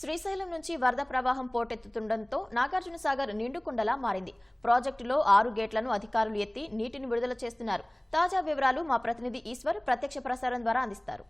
శ్రీశైలం నుంచి వరద ప్రవాహం పోటెత్తుతుండటంతో నాగార్జున సాగర్ నిండుకుండలా మారింది. ప్రాజెక్టులో ఆరు గేట్లను అధికారులు ఎత్తి నీటిని విడుదల చేస్తున్నారు. తాజా వివరాలు మా ప్రతినిధి ఈశ్వర్ ప్రత్యక్ష ప్రసారం ద్వారా అందిస్తారు.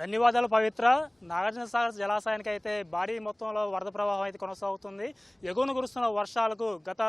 ధన్యవాదాలు పవిత్ర. నాగార్జున సాగర్ జలాశయానికి అయితే భారీ మొత్తంలో వరద ప్రవాహం అయితే కొనసాగుతుంది. ఎగువన కురుస్తున్న వర్షాలకు గత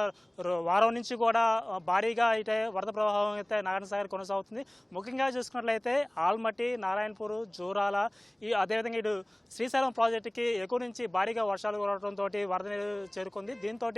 రో- వారం నుంచి కూడా భారీగా అయితే వరద ప్రవాహం అయితే నాగార్జున సాగర్ కొనసాగుతుంది. ముఖ్యంగా చూసుకున్నట్లయితే ఆల్మట్టి నారాయణపూర్ జూరాల ఈ అదేవిధంగా ఇటు శ్రీశైలం ప్రాజెక్టుకి ఎగువ నుంచి భారీగా వర్షాలు కురవడంతో వరద నీరు చేరుకుంది. దీంతో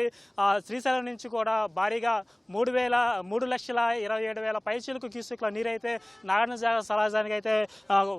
శ్రీశైలం నుంచి కూడా భారీగా మూడు వేల మూడు లక్షల ఇరవై ఏడు వేల పైచీలకు క్యూసెక్ల నీరు అయితే నాగార్జున సాగర్ జలాశయానికి అయితే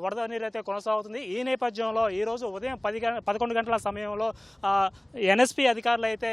వరద నీరు అయితే కొనసాగుతుంది. ఈ నేపథ్యంలో ఈరోజు ఉదయం పది పదకొండు గంటల సమయంలో ఎన్ఎస్పి అధికారులు అయితే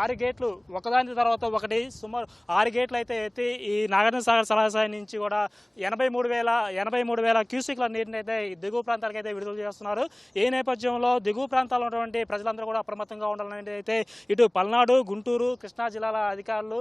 ఆరు గేట్లు ఒకదాని తర్వాత ఒకటి సుమారు ఆరు గేట్లు అయితే ఎత్తి ఈ నాగార్జున సాగర్ జలాశయం నుంచి కూడా ఎనభై మూడు వేల ఎనభై మూడు వేల క్యూసిక్ల నీటిని అయితే దిగువ ప్రాంతాలకు అయితే విడుదల చేస్తున్నారు. ఈ నేపథ్యంలో దిగువ ప్రాంతాల్లో ఉన్నటువంటి ప్రజలందరూ కూడా అప్రమత్తంగా ఉండాలని అయితే ఇటు పల్నాడు గుంటూరు కృష్ణా జిల్లాల అధికారులు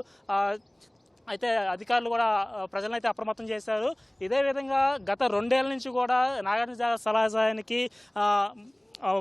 అయితే అధికారులు కూడా ప్రజలనైతే ప్రజలను అయితే అప్రమత్తం చేశారు. ఇదే విధంగా గత రెండేళ్ళ నుంచి కూడా నాగార్జున సాగర్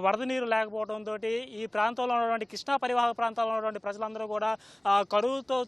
వరద నీరు లేకపోవడంతో ఈ ప్రాంతంలో ఉన్నటువంటి కృష్ణా పరివాహక ప్రాంతాల్లో ఉన్నటువంటి ప్రజలందరూ కూడా కరువుతో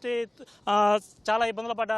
చాలా ఇబ్బందులు పడ్డ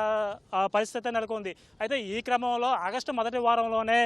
పరిస్థితి నెలకొంది. అయితే ఈ క్రమంలో ఆగస్టు మొదటి వారంలోనే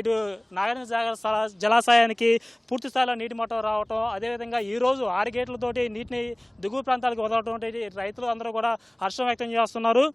ఇటు నాగార్జున సాగర్ జలాశయానికి పూర్తి స్థాయిలో నీటి మట్టం రావటం అదేవిధంగా ఈరోజు ఆరు గేట్లతోటి నీటిని దిగువ ప్రాంతాలకు వదలటం రైతులు అందరూ కూడా హర్షం వ్యక్తం చేస్తున్నారు.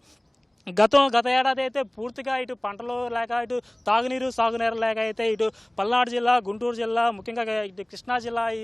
గతం గత ఏడాది అయితే పూర్తిగా ఇటు పంటలు లేక ఇటు తాగునీరు సాగునీరు లేక అయితే ఇటు పల్నాడు జిల్లా గుంటూరు జిల్లా ముఖ్యంగా ఇటు కృష్ణా జిల్లా ఈ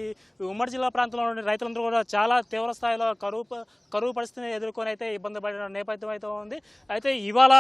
ఉమ్మడి జిల్లా ప్రాంతంలో ఉండే రైతులందరూ కూడా చాలా తీవ్ర స్థాయిలో కరువు కరువు పరిస్థితిని ఎదుర్కొని అయితే ఇబ్బంది పడిన నేపథ్యం అయితే ఉంది. అయితే ఇవాళ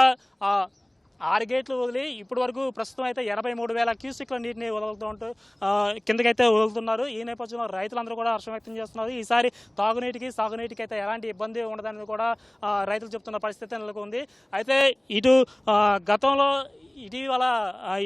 ఆరు గేట్లు వదిలి ఇప్పటి వరకు ప్రస్తుతం అయితే ఎనభై మూడు వేల క్యూసిక్ల నీటిని వదులుతుంటూ ఉంటూ కిందకైతే వదులుతున్నారు. ఈ నేపథ్యంలో రైతులందరూ కూడా హర్షం వ్యక్తం చేస్తున్నారు. ఈసారి తాగునీటికి సాగునీటికి అయితే ఎలాంటి ఇబ్బంది ఉండదని కూడా రైతులు చెప్తున్న పరిస్థితి నెలకొంది. అయితే ఇటు గతంలో ఇటీవల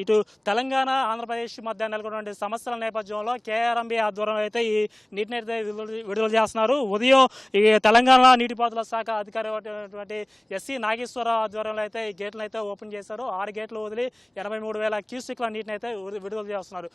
ఇటు తెలంగాణ ఆంధ్రప్రదేశ్ మధ్య నెలకొన్నటువంటి సమస్యల నేపథ్యంలో కేఆర్ఎంబీ ఆధ్వర్యంలో అయితే ఈ నీటిని అయితే విడుదల విడుదల చేస్తున్నారు. ఉదయం ఈ తెలంగాణ నీటిపారుదల శాఖ అధికారి అయినటువంటి ఎస్సీ నాగేశ్వరరావు ఆధ్వర్యంలో అయితే ఈ గేట్లను అయితే ఓపెన్ చేశారు. ఆరు గేట్లు వదిలి ఎనభై మూడు వేల క్యూసిక్ల నీటిని అయితే విడుదల చేస్తున్నారు.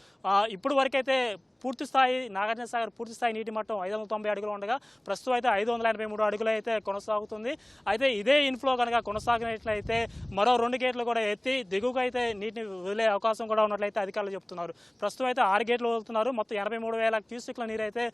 ఇప్పుడు వరకైతే పూర్తి స్థాయి నాగార్జున సాగర్ పూర్తి స్థాయి నీటి మట్టం ఐదు వందల తొంభై అడుగులు ఉండగా ప్రస్తుతం అయితే ఐదు వందల ఎనభై మూడు అడుగులు అయితే కొనసాగుతుంది. అయితే ఇదే ఇన్ఫ్లో కనుక కొనసాగినట్లయితే మరో రెండు గేట్లు కూడా ఎత్తి దిగువకు అయితే నీటిని వదిలే అవకాశం కూడా ఉన్నట్లయితే అధికారులు చెప్తున్నారు. ప్రస్తుతం అయితే ఆరు గేట్లు వదులుతున్నారు. మొత్తం ఎనభై మూడు వేల క్యూసిక్ల నీరు అయితే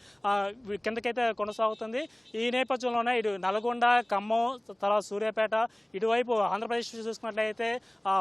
కిందకైతే కొనసాగుతుంది. ఈ నేపథ్యంలోనే ఇటు నల్గొండ ఖమ్మం తర్వాత సూర్యాపేట ఇటువైపు ఆంధ్రప్రదేశ్ చూసుకున్నట్లయితే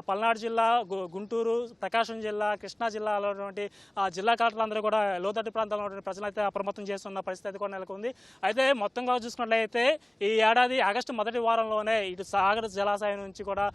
పల్నాడు జిల్లా గు- గుంటూరు ప్రకాశం జిల్లా కృష్ణా జిల్లాలో ఉన్నటువంటి జిల్లా జిల్లా కలెక్టర్లందరూ కూడా లోతట్టు ప్రాంతాల్లో ఉన్నటువంటి ప్రజలైతే అప్రమత్తం చేస్తున్న పరిస్థితి కూడా నెలకొంది. అయితే మొత్తంగా చూసుకున్నట్లయితే ఈ ఏడాది ఆగస్టు మొదటి వారంలోనే ఇటు సాగర జలాశయం నుంచి కూడా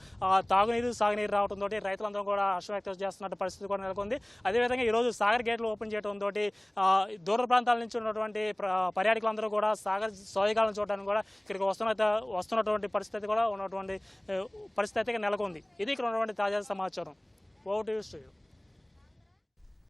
తాగునీరు సాగునీరు రావడంతో రైతులందరూ కూడా హర్షం వ్యక్తం చేస్తున్న పరిస్థితి కూడా నెలకొంది. అదేవిధంగా ఈరోజు సాగర్ గేట్లు ఓపెన్ చేయడంతో దూర ప్రాంతాల నుంచి ఉన్నటువంటి పర్యాటకులందరూ కూడా సాగర్ సోయగాలను చూడడానికి కూడా ఇక్కడికి వస్తున్న వస్తున్నటువంటి పరిస్థితి కూడా ఉన్నటువంటి పరిస్థితి అయితే నెలకొంది. ఇది ఇక్కడ ఉన్నటువంటి తాజా సమాచారం. Vote studio.